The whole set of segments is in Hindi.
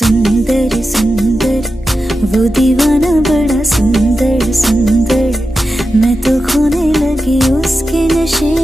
सुंदर सुंदर, वो दीवाना बड़ा सुंदर सुंदर। मैं तो खोने लगी उसके नशे,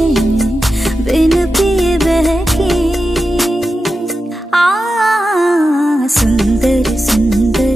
बिन पिए बहके। आ, सुंदर सुंदर,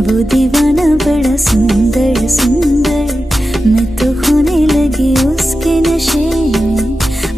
वो दीवाना बड़ा सुंदर सुंदर। मैं तो खोने लगी उसके नशे,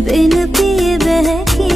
बिन पिए बहके।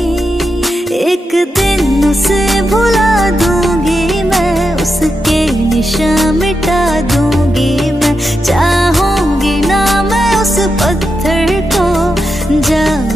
एक दिन उसे भुला दूँगी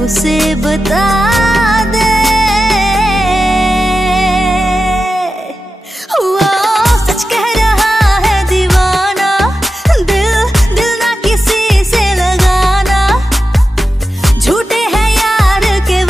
उसे बता दे। दिल ना किसी से लगाना। झूठे हैं यार के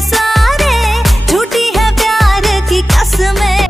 सारे। झूठी है प्यार की कसमें।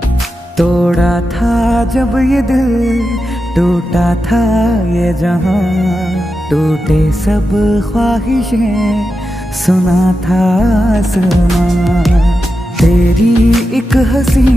तोड़ा था जब ये दिल, टूटा था ये जहाँ। टूटे सब ख्वाहिशें सुना था आसमां। तेरी एक हसी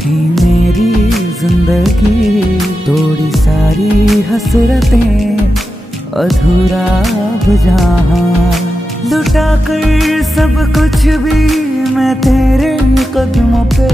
थी मेरी ज़िंदगी। थोड़ी सारी हसरतें अधूरा जहाँ लुटा कर सब कुछ भी मैं तेरे कदमों पे।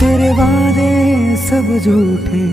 तेरे वादे सब झूठे,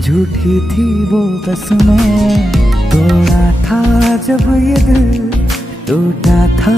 झूठी थी वो कसमें तोड़ा था जब ये दिल टूटा था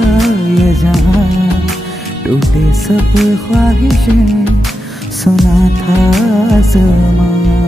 ये जहाँ टूटे सब ख्वाहिशें सुना था आसमां।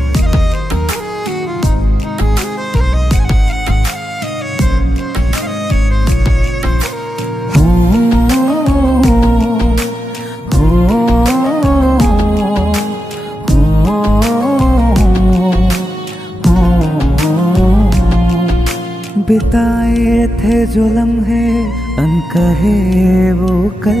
बिताए थे जो लम्हे अनकहे वो कल।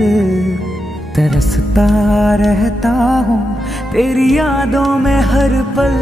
तरसता रहता हूँ तेरी यादों में हर पल।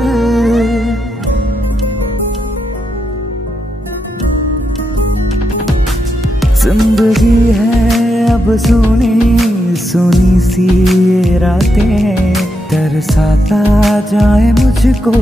ज़िंदगी है, अब सुनी सुनी सी ये रातें। तरसाता जाए मुझको,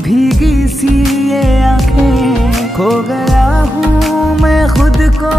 भीगी सी ये आँखें। खो गया हूँ मैं खुद को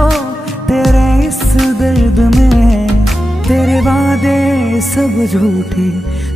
तेरे इस दर्द में। तेरे वादे सब झूठे,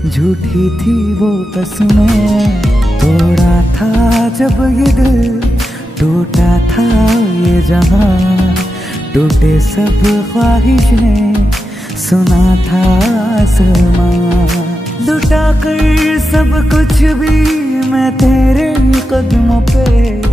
झूठी थी वो कसमें तोड़ा था जब ये दिल, टूटा था ये जहाँ। टूटे सब ख्वाहिशें, सुना था आसमां। लुटा कर सब कुछ भी मैं तेरे कदमों पे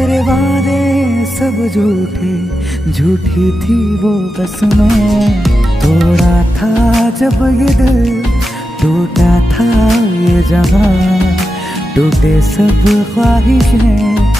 तेरे वादे सब झूठे, झूठी थी वो कसमें तोड़ा था जब ये दिल, टूटा था ये जहाँ टूटे सब ख्वाहिशें,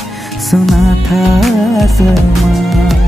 सुना था आसमां